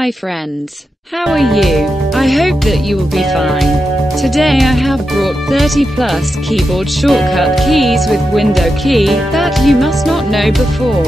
Hi friends. How are you? I hope that you will be fine. Today I have brought 30 plus keyboard shortcut keys with window key that you must not know before.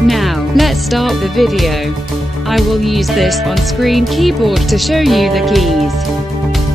Now, let's start the video. I will use this on-screen keyboard to show you the keys.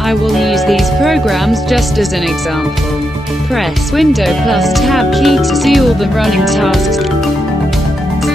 I will use these programs just as an example. Press Window plus Tab key to see all the running tasks.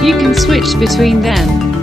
You can switch between them.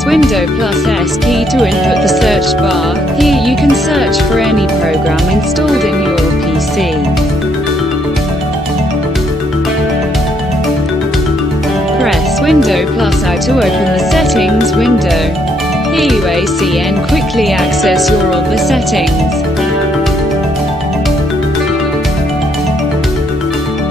Press Window plus S key to input the search bar. Here you can search for any program installed in your PC. Press Window plus I to open the settings window. Here you ACN quickly access your all the settings.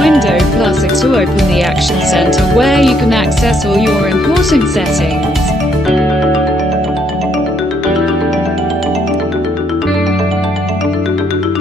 Window plus X to open the Action Center where you can access all your important settings.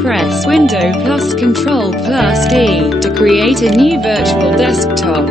Press Window plus Control plus D to create a new virtual desktop.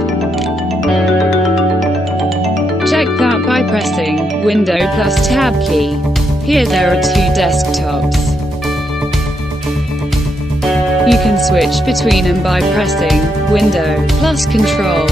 Check that by pressing Window plus Tab key. Here there are two desktops. You can switch between them by pressing Window plus Control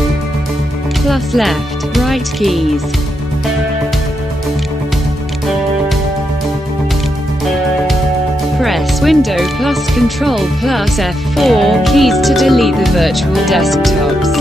plus left, right keys. Press Window plus Control plus F4 keys to delete the virtual desktops.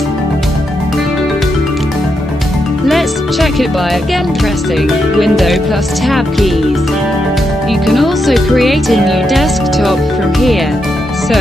Let's check it by again pressing Window plus Tab keys. You can also create a new desktop from here, so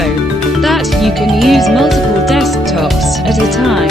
that you can use multiple desktops at a time.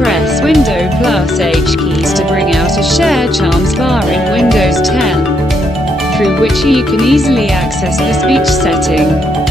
Press Window plus H keys to bring out a Share Charms bar in Windows 10, through which you can easily access the speech setting.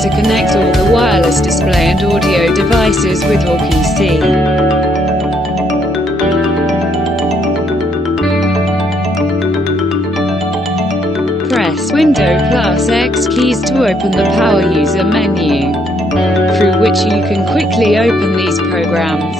To connect all the wireless display and audio devices with your PC. Press Window plus X keys to open the Power User menu, through which you can quickly open these programs.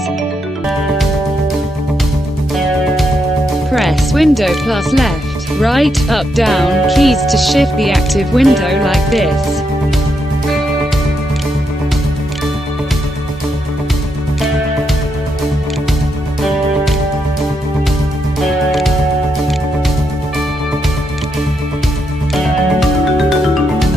Press Window plus left, right, up, down keys to shift the active window like this.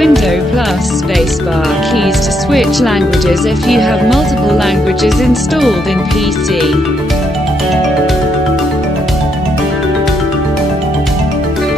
Window plus spacebar keys to switch languages if you have multiple languages installed in PC.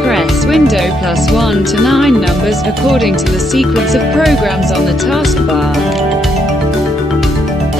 Press Window plus 1 to 9 numbers according to the sequence of programs on the taskbar.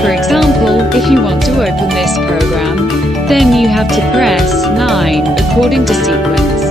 For example, if you want to open this program, then you have to press 9 according to sequence.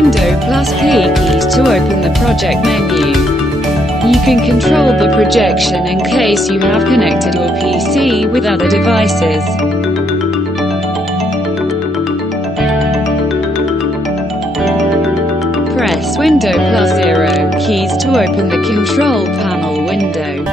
Window plus P keys to open the project menu. You can control the projection in case you have connected your PC with other devices. Press Window plus Zero keys to open the control panel window,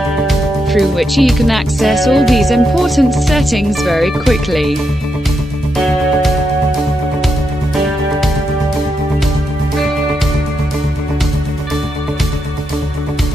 through which you can access all these important settings very quickly.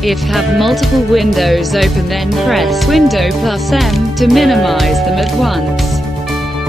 If have multiple windows open then press Window plus M to minimize them at once.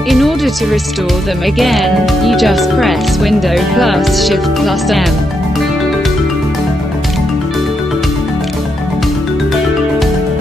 In order to restore them again, you just press Window plus Shift plus M.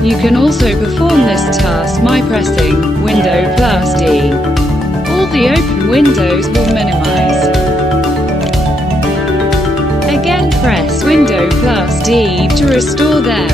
You can also perform this task by pressing Window plus D. All the open windows will minimize. Again press Window plus D restore them.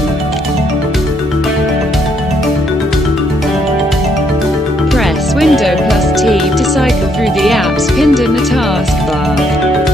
Press Window plus T to cycle through the apps pinned in the taskbar.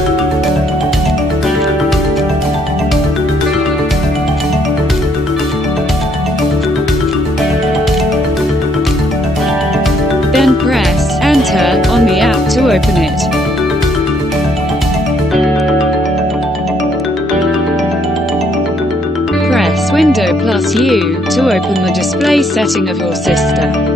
Window plus U to open the display setting of your system.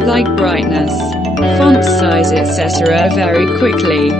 Like brightness, font size etc. very quickly.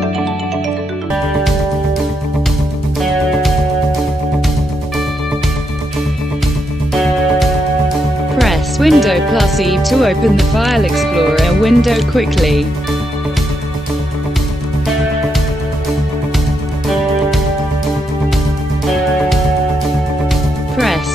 Press Window plus E to open the File Explorer window quickly.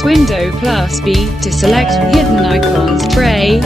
Window plus B to select Hidden Icons tray.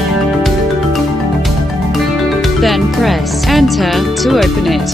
Then press Enter to open it.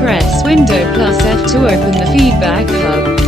Press Window plus F to open the Feedback Hub.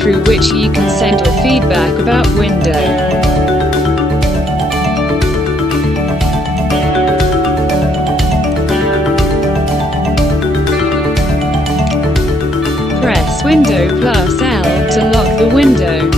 through which you can send your feedback about window. Window plus L to lock the window.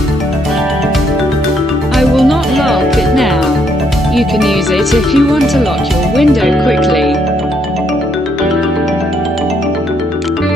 I will not lock it now. You can use it if you want to lock your window quickly.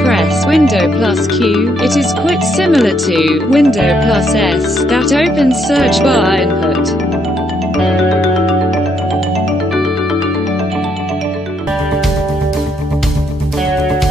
Press Window plus Q. It is quite similar to Window plus S that opens search bar input.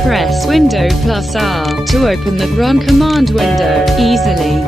Press Window plus R to open the Run command window easily,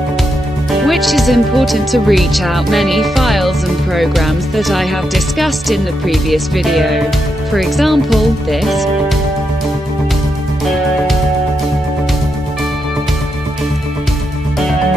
which is important to reach out many files and programs that I have discussed in the previous video. For example, this.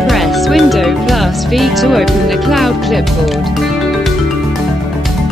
Press Window plus V to open the Cloud Clipboard.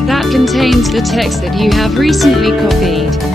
That contains the text that you have recently copied.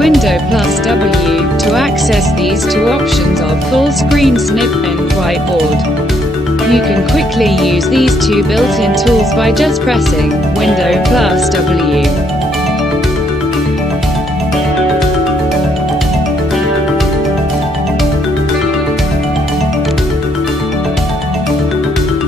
Window plus W to access these two options of Full Screen Snip and Whiteboard. You can quickly use these two built-in tools by just pressing Window plus W.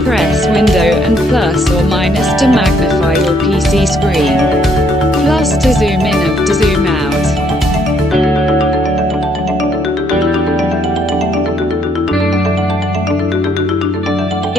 Press Window and plus or minus to magnify your PC screen. Plus to zoom in and to zoom out.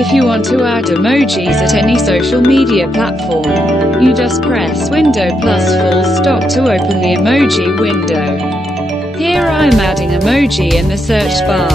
If you want to add emojis at any social media platform, you just press Window plus full stop to open the emoji window. Here I'm adding emoji in the search bar.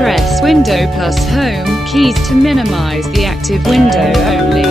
Press Window plus Home keys to minimize the active window only.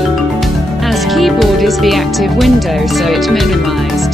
As keyboard is the active window so it minimized.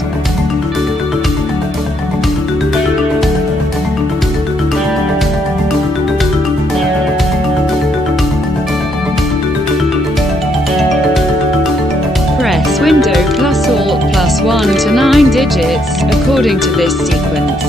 Press Window plus Alt plus 1 to 9 digits, according to this sequence.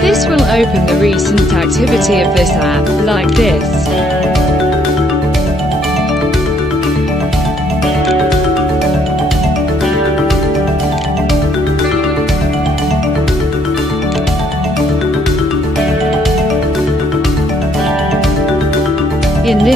This will open the recent activity of this app, like this.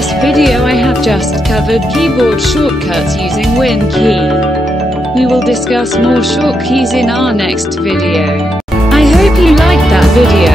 This video I have just covered keyboard shortcuts using Win key. We will discuss more short keys in our next video. I hope you liked that video.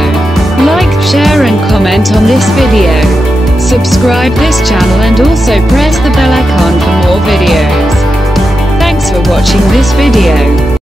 Like, share and comment on this video. Subscribe this channel and also press the bell icon for more videos. Thanks for watching this video.